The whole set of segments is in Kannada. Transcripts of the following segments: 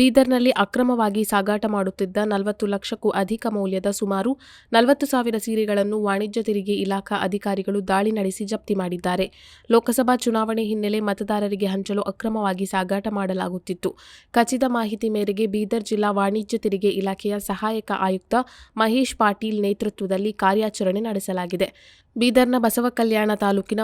ಬೀದರ್ನಲ್ಲಿ ಅಕ್ರಮವಾಗಿ ಸಾಗಾಟ ಮಾಡುತ್ತಿದ್ದ ನಲವತ್ತು ಲಕ್ಷಕ್ಕೂ ಅಧಿಕ ಮೌಲ್ಯದ ಸುಮಾರು ನಲವತ್ತು ಸಾವಿರ ಸೀರೆಗಳನ್ನು ವಾಣಿಜ್ಯ ತೆರಿಗೆ ಇಲಾಖಾ ಅಧಿಕಾರಿಗಳು ದಾಳಿ ನಡೆಸಿ ಜಪ್ತಿ ಮಾಡಿದ್ದಾರೆ. ಲೋಕಸಭಾ ಚುನಾವಣೆ ಹಿನ್ನೆಲೆ ಮತದಾರರಿಗೆ ಹಂಚಲು ಅಕ್ರಮವಾಗಿ ಸಾಗಾಟ ಮಾಡಲಾಗುತ್ತಿತ್ತು. ಖಚಿತ ಮಾಹಿತಿ ಮೇರೆಗೆ ಬೀದರ್ ಜಿಲ್ಲಾ ವಾಣಿಜ್ಯ ತೆರಿಗೆ ಇಲಾಖೆಯ ಸಹಾಯಕ ಆಯುಕ್ತ ಮಹೇಶ್ ಪಾಟೀಲ್ ನೇತೃತ್ವದಲ್ಲಿ ಕಾರ್ಯಾಚರಣೆ ನಡೆಸಲಾಗಿದೆ. ಬೀದರ್ನ ಬಸವ ಕಲ್ಯಾಣ ತಾಲೂಕಿನ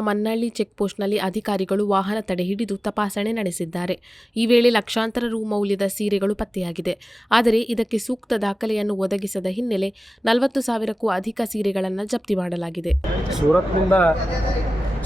ಮನ್ನಳ್ಳಿ ಚೆಕ್ಪೋಸ್ಟ್ನಲ್ಲಿ ಅಧಿಕಾರಿಗಳು ವಾಹನ ತಡೆ ಹಿಡಿದು ತಪಾಸಣೆ ನಡೆಸಿದ್ದಾರೆ. ಈ ವೇಳೆ ಲಕ್ಷಾಂತರ ರು ಮೌಲ್ಯದ ಸೀರೆಗಳು ಪತ್ತೆಯಾಗಿದೆ. ಆದರೆ ಇದಕ್ಕೆ ಸೂಕ್ತ ದಾಖಲೆಯನ್ನು ಒದಗಿಸದ ಹಿನ್ನೆಲೆ ನಲವತ್ತು ಸಾವಿರಕ್ಕೂ ಅಧಿಕ ಸೀರೆಗಳನ್ನು ಜಪ್ತಿ ಮಾಡಲಾಗಿದೆ. ಸೂರತ್ನಿಂದ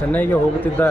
ಚೆನ್ನೈಗೆ ಹೋಗುತ್ತಿದ್ದ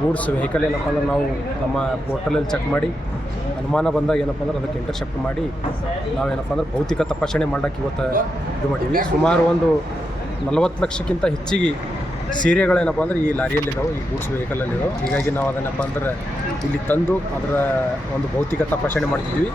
ಗೂಡ್ಸ್ ವೆಹಿಕಲ್ ಏನಪ್ಪ ಅಂದ್ರೆ ನಾವು ನಮ್ಮ ಪೋರ್ಟಲಲ್ಲಿ ಚೆಕ್ ಮಾಡಿ, ಅನುಮಾನ ಬಂದಾಗ ಏನಪ್ಪ ಅಂದ್ರೆ ಅದಕ್ಕೆ ಇಂಟರ್ಸೆಪ್ಟ್ ಮಾಡಿ, ನಾವೇನಪ್ಪ ಅಂದ್ರೆ ಭೌತಿಕ ತಪಾಸಣೆ ಮಾಡೋಕ್ಕೆ ಇವತ್ತು ಇದು ಮಾಡೀವಿ ಸುಮಾರು ಒಂದು ನಲವತ್ತು ಲಕ್ಷಕ್ಕಿಂತ ಹೆಚ್ಚಿಗೆ ಸೀರೆಗಳೇನಪ್ಪ ಅಂದ್ರೆ ಈ ಲಾರಿಯಲ್ಲಿದ್ದಾವೆ ಈ ಗೂಡ್ಸ್ ವೆಹಿಕಲಲ್ಲಿದ್ದಾವೆ ಹೀಗಾಗಿ ನಾವು ಅದನ್ನಪ್ಪ ಅಂದ್ರೆ ಇಲ್ಲಿ ತಂದು ಅದರ ಒಂದು ಭೌತಿಕ ತಪಾಸಣೆ ಮಾಡ್ತಿದ್ವಿ.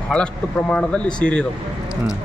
ಬಹಳಷ್ಟು ಪ್ರಮಾಣದಲ್ಲಿ ಸೀರೆ ಇದಾವೆ.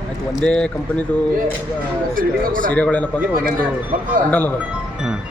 ಆಯ್ತು ಒಂದೇ ಕಂಪನಿದು ಸೀರೆಗಳೇನಪ್ಪ ಅಂದ್ರೆ ಒಂದೊಂದು ಅಂಡಲ್ ಅದಾವೆ.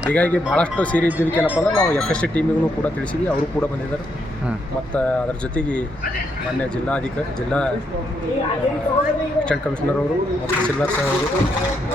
ಹೀಗಾಗಿ ಭಾಳಷ್ಟು ಸೀರೆ ಇದ್ದಿದ್ದಕ್ಕೇನಪ್ಪ ಅಂದ್ರೆ ನಾವು ಎಫ್ ಎಸ್ ಸಿ ಟೀಮಿಗೂ ಕೂಡ ತಿಳಿಸಿದ್ವಿ ಅವರು ಕೂಡ ಬಂದಿದ್ದಾರೆ. ಮತ್ತು ಅದರ ಜೊತೆಗೆ ಮಾನ್ಯ ಜಿಲ್ಲಾಧಿಕಾರಿ ಜಿಲ್ಲಾ ಅಸಿಸ್ಟೆಂಟ್ ಕಮಿಷನರ್ ಅವರು ಮತ್ತು ಸಿಲ್ವರ್ ಸರ್ ಅವರು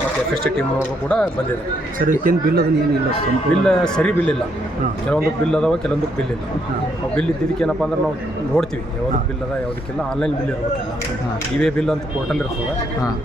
ಮತ್ತು ಎಫ್ ಎಸ್ ಟಿ ಟೀಮ್ ಅವರು ಕೂಡ ಬಂದಿದ್ದಾರೆ. ಸರ್ ಇದಕ್ಕೇನು ಬಿಲ್ ಅದನ್ನು ಏನಿಲ್ಲ ಬಿಲ್ ಸರಿ ಬಿಲ್ ಇಲ್ಲ. ಕೆಲವೊಂದು ಬಿಲ್ ಅದಾವ ಕೆಲವೊಂದು ಬಿಲ್ ಇಲ್ಲ. ನಾವು ಬಿಲ್ ಇದ್ದಿದ್ದಕ್ಕೆ ಏನಪ್ಪ ಅಂದ್ರೆ ನಾವು ನೋಡ್ತೀವಿ ಯಾವ್ದು ಬಿಲ್ ಅದ ಯಾವುದಕ್ಕಿಲ್ಲ. ಆನ್ಲೈನ್ ಬಿಲ್ ಇರಬೇಕಿಲ್ಲ. ಇ ವಿ ಬಿಲ್ ಅಂತ ಪೋರ್ಟಲ್ ಇರ್ತದೆ.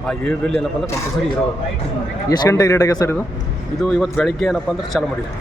ಆ ಇ ವಿ ಬಿಲ್ ಏನಪ್ಪ ಅಂದ್ರೆ ಕಂಪಲ್ಸರಿ ಇರೋದು. ಎಷ್ಟು ಗಂಟೆಗೆ ರೇಟ್ ಆಗಿದೆ ಸರ್ ಇದು? ಇದು ಇವತ್ತು ಬೆಳಿಗ್ಗೆ ಏನಪ್ಪ ಅಂದ್ರೆ ಚಾಲು ಮಾಡಿದ್ವಿ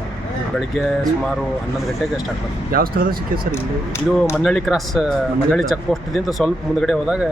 ಬೆಳಿಗ್ಗೆ ಸುಮಾರು ಹನ್ನೊಂದು ಗಂಟೆಗೆ ಸ್ಟಾರ್ಟ್ ಮಾಡಿ ಯಾವ ಸ್ಥಳದ ಸಿಕ್ಕಿದೆ ಸರ್ ಇಲ್ಲಿ? ಇದು ಮನ್ನಳ್ಳಿ ಕ್ರಾಸ್ ಮನ್ನಳ್ಳಿ ಚೆಕ್ ಪೋಸ್ಟ್ದಿಂದ ಸ್ವಲ್ಪ ಮುಂದ್ಗಡೆ ಹೋದಾಗ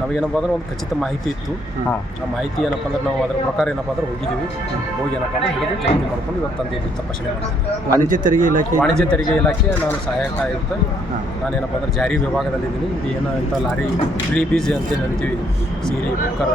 ನಮಗೇನಪ್ಪ ಅಂದ್ರೆ ಒಂದು ಖಚಿತ ಮಾಹಿತಿ ಇತ್ತು. ಆ ಮಾಹಿತಿ ಏನಪ್ಪ ಅಂದ್ರೆ ನಾವು ಅದರ ಪ್ರಕಾರ ಏನಪ್ಪ ಅಂದ್ರೆ ಹೋಗಿದ್ದೀವಿ. ಹೋಗಿ ಏನಪ್ಪ ಅಂದ್ರೆ ಹಿಡಿದು ಜಲ್ದಿ ಮಾಡ್ಕೊಂಡು ಇವತ್ತು ತಂದಿದ್ದು ತಪಾಸಣೆ ಮಾಡ್ತೀವಿ. ವಾಣಿಜ್ಯ ತೆರಿಗೆ ಇಲಾಖೆ ವಾಣಿಜ್ಯ ತೆರಿಗೆ ಇಲಾಖೆ ನಾನು ಸಹಾಯಕ ಆಯುಕ್ತ. ನಾನು ಏನಪ್ಪ ಅಂದ್ರೆ ಜಾರಿ ವಿಭಾಗದಲ್ಲಿದ್ದೀನಿ. ಇದು ಏನು ಅಂತ ಲಾರಿ ಫ್ರೀ ಬೀಜ್ ಅಂತ ಹೇಳ್ತೀವಿ ಅಂತೀವಿ. ಸೀರೆ ಕುಕ್ಕರ್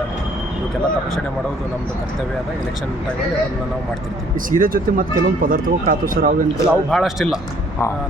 ಇವಕ್ಕೆಲ್ಲ ತಪಾಸಣೆ ಮಾಡೋದು ನಮ್ಮದು ಕರ್ತವ್ಯ ಅದ. ಎಲೆಕ್ಷನ್ ಟೈಮಲ್ಲಿ ಅದನ್ನ ನಾವು ಮಾಡ್ತಿರ್ತೀವಿ. ಈ ಸೀರೆ ಜೊತೆ ಮತ್ತೆ ಕೆಲವೊಂದು ಪದಾರ್ಥಗಳು ಕಾತು ಸರ್ ಅವು ಏನು? ಅವು ಭಾಳಷ್ಟಿಲ್ಲ.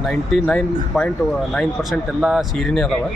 Ninety nine point nine percent ಎಲ್ಲ ಸೀರೆನೇ ಅದಾವೆ.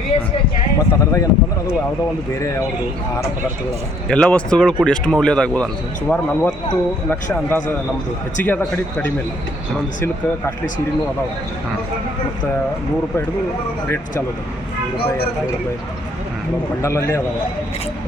ಮತ್ತು ಅದರದಾಗ ಏನಪ್ಪ ಅಂದ್ರೆ ಅದು ಯಾವುದೋ ಒಂದು ಬೇರೆ ಯಾವುದು ಆಹಾರ ಪದಾರ್ಥಗಳು ಅದಾವೆ. ಎಲ್ಲ ವಸ್ತುಗಳು ಕೂಡ ಎಷ್ಟು ಮೌಲ್ಯದಾಗ್ಬೋದು ಅಂತ ಸುಮಾರು ನಲ್ವತ್ತು ಲಕ್ಷ ಅಂದಾಜು ನಮ್ಮದು ಹೆಚ್ಚಿಗೆ ಅದ ಕಡೆ ಕಡಿಮೆ ಇಲ್ಲ. ಒಂದು ಸಿಲ್ಕ್ ಕಾಸ್ಟ್ಲಿ ಸೀರೆನೂ ಅದಾವೆ. ಮತ್ತು ನೂರು ರೂಪಾಯಿ ಹಿಡಿದು ರೇಟ್ ಚಾಲು ಅದ ನೂರು ರೂಪಾಯಿ ಎರಡು ರೂಪಾಯಿ. ಬಂಡಲಲ್ಲೇ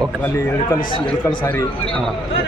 ಓಕೆ. ಅಲ್ಲಿ ಎಳ್ಕಲ್ ಎಳ್ಕಲ್ ಸಾರಿ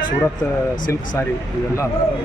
ಸೂರತ್ ಸಿಲ್ಕ್ ಸಾರಿ ಇವೆಲ್ಲ ಅದಾವೆ.